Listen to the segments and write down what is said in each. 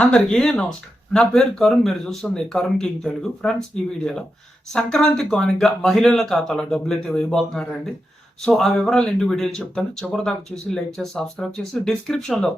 అందరికీ నమస్కారం. నా పేరు కరుణ్ మీరు చూస్తుంది కరుణ్ కింగ్ తెలుగు. ఫ్రెండ్స్ ఈ వీడియోలో సంక్రాంతి కానిగ్గా మహిళల ఖాతాలో డబ్బులు అయితే వేయబోతున్నారండి. సో ఆ వివరాలు ఇంటి వీడియోలు చెప్తాను. చివరి దాకా చూసి లైక్ చేసి సబ్స్క్రైబ్ చేసి డిస్క్రిప్షన్లో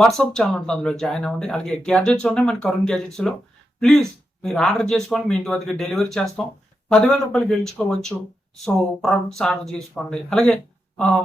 వాట్సాప్ ఛానల్ ఉంటుంది అందులో జాయిన్ అవ్వండి. అలాగే గ్యాడ్జెట్స్ ఉన్నాయి మన కరుణ్ గ్యాడ్జెట్స్లో. ప్లీజ్ మీరు ఆర్డర్ చేసుకోండి మీ ఇంటి వద్దకు డెలివరీ చేస్తాం. పదివేల రూపాయలు గెలుచుకోవచ్చు. సో ప్రొడక్ట్స్ ఆర్డర్ చేసుకోండి. అలాగే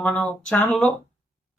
మన ఛానల్లో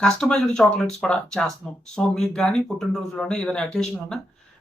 కస్టమైజ్డ్ చాక్లెట్స్ కూడా చేస్తున్నాం. సో మీకు కానీ పుట్టినరోజులోనే ఏదైనా అకేషన్ ఉన్నా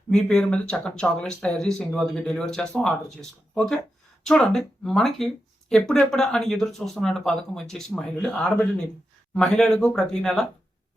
మీ పేరు మీద చక్కని చాక్లెట్స్ తయారు చేసి ఇంటి వద్దకు డెలివరీ చేస్తాం ఆర్డర్ చేసుకోండి ఓకే? చూడండి మనకి ఎప్పుడెప్పుడు అని ఎదురు చూస్తున్న పథకం వచ్చేసి మహిళలు ఆడబిడ్డ నిధి మహిళలకు ప్రతి నెల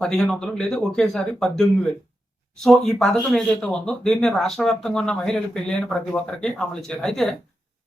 పదిహేను వందలు లేదా ఒకేసారి పద్దెనిమిది వేలు. సో ఈ పథకం ఏదైతే ఉందో దీన్ని రాష్ట్ర వ్యాప్తంగా ఉన్న మహిళలు పెళ్ళైన ప్రతి ఒక్కరికి అమలు చేయాలి. అయితే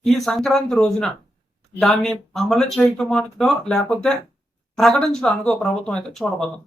ఈ సంక్రాంతి రోజున దాన్ని అమలు చేయటమో లేకపోతే ప్రకటించడానికో ప్రభుత్వం అయితే చూడబోతుంది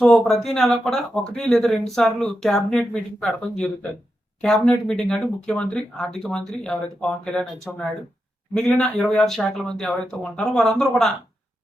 సో ప్రతి నెల కూడా ఒకటి లేదా రెండు సార్లు క్యాబినెట్ మీటింగ్ పెడతాం జరుగుతుంది. క్యాబినెట్ మీటింగ్ అంటే ముఖ్యమంత్రి ఆర్థిక మంత్రి ఎవరైతే పవన్ కళ్యాణ్ అచ్చెం నాయుడు మిగిలిన ఇరవై ఆరు శాఖల మంది ఎవరైతే ఉంటారో వారందరూ కూడా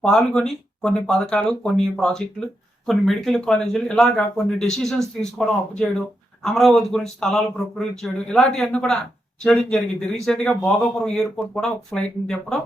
పాల్గొని కొన్ని పథకాలు కొన్ని ప్రాజెక్టులు కొన్ని మెడికల్ కాలేజీలు ఇలాగా కొన్ని డెసిషన్స్ తీసుకోవడం అప్పు చేయడం అమరావతి గురించి స్థలాలు ప్రొక్యూర్ చేయడం ఇలాంటివన్నీ కూడా చేయడం జరిగింది. రీసెంట్గా భోగాపురం ఎయిర్పోర్ట్ కూడా ఒక ఫ్లైట్ని తెప్పడం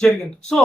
జరిగింది. సో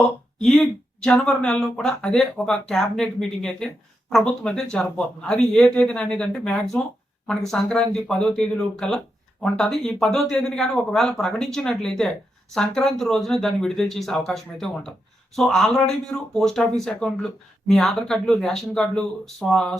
ఈ జనవరి నెలలో కూడా అదే ఒక క్యాబినెట్ మీటింగ్ అయితే ప్రభుత్వం అయితే జరగబోతుంది అది ఏ తేదీన అనేది అంటే మ్యాక్సిమం మనకి సంక్రాంతి పదో తేదీలో కల్లా ఉంటుంది. ఈ పదో తేదీని కానీ ఒకవేళ ప్రకటించినట్లయితే సంక్రాంతి రోజున దాన్ని విడుదల చేసే అవకాశం అయితే ఉంటుంది సో ఆల్రెడీ మీరు పోస్ట్ ఆఫీస్ అకౌంట్లు మీ ఆధార్ కార్డులు రేషన్ కార్డులు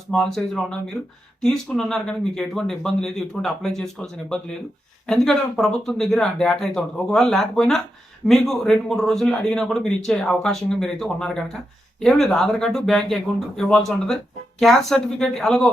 స్మాల్ సైజులో ఉన్న మీరు తీసుకుని ఉన్నారు కానీ మీకు ఎటువంటి ఇబ్బంది లేదు. ఎటువంటి అప్లై చేసుకోవాల్సిన ఇబ్బంది లేదు. ఎందుకంటే ప్రభుత్వం దగ్గర డేటా అయితే ఉంటుంది ఒకవేళ లేకపోయినా మీకు రెండు మూడు రోజులు అడిగినా కూడా మీరు ఇచ్చే అవకాశంగా మీరు అయితే ఉన్నారు కనుక ఏం లేదు. ఆధార్ కార్డు బ్యాంక్ అకౌంట్ ఇవ్వాల్సి ఉంటుంది. క్యాస్ట్ సర్టిఫికేట్ ఎలాగో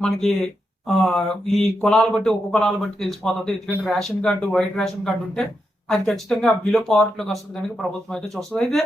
మనకి ఈ కులాలు బట్టి ఒక్కొక్క కులాలు బట్టి తెలిసిపోతుంది. ఎందుకంటే ration card white ration card ఉంటే అది ఖచ్చితంగా బిలో పవర్లోకి వస్తుంది కనుక ప్రభుత్వం అయితే చూస్తుంది. అయితే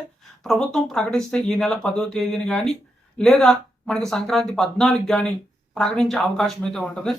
ప్రభుత్వం ప్రకటిస్తే ఈ నెల పదో తేదీని కానీ లేదా మనకి సంక్రాంతి పద్నాలుగు కానీ ప్రకటించే అవకాశం అయితే ఉంటుంది.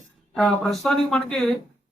ప్రస్తుతానికి మనకి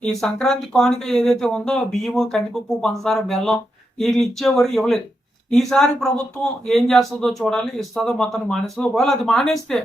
ఈ సంక్రాంతి కానుక ఏదైతే ఉందో బియ్యము కందిపప్పు పంచదార బెల్లం వీళ్ళు ఇచ్చేవారు ఇవ్వలేదు. ఈసారి ప్రభుత్వం ఏం చేస్తుందో చూడాలి. ఇస్తుందో మొత్తాన్ని మానేస్తుందో ఒకవేళ అది మానేస్తే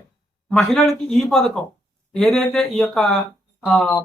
మహిళలకి ఈ పథకం ఏదైతే ఈ యొక్క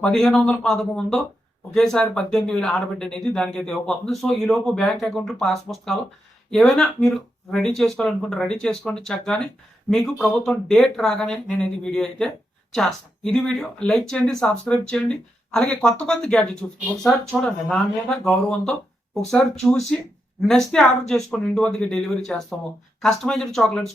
పదిహేను వందల పథకం ఉందో ఒకేసారి పద్దెనిమిది వేలు ఆడబిడ్డ అనేది దానికైతే ఇవ్వబోతుంది సో ఈ లోపు బ్యాంక్ అకౌంట్లు పాస్ పుస్తకాలు ఏవైనా మీరు రెడీ చేసుకోవాలనుకుంటే రెడీ చేసుకోండి చక్కగానే. మీకు ప్రభుత్వం డేట్ రాగానే నేను ఇది వీడియో అయితే చేస్తాను. ఇది వీడియో. లైక్ చేయండి సబ్స్క్రైబ్ చేయండి. అలాగే కొత్త కొత్త గ్యాడ్జెట్ చూస్తాను ఒకసారి చూడండి నా మీద గౌరవంతో ఒకసారి చూసి నెక్స్ట్ ఆర్డర్ చేసుకొని ఇంటి వద్దకి డెలివరీ చేస్తాము. కస్టమైజ్డ్ చాక్లెట్స్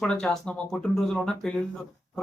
కూడా చేస్తాము పుట్టినరోజులు ఉన్న పెళ్ళి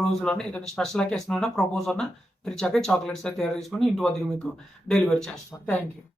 రోజులు ఏదైనా స్పెషల్ అకేషన్ ఉన్నా ప్రపోజ్ ఉన్నా మీరు చక్కగా చాక్లెట్స్ తయారు చేసుకొని ఇంటి వద్దకు మీకు డెలివరీ చేస్తాం. Thank you.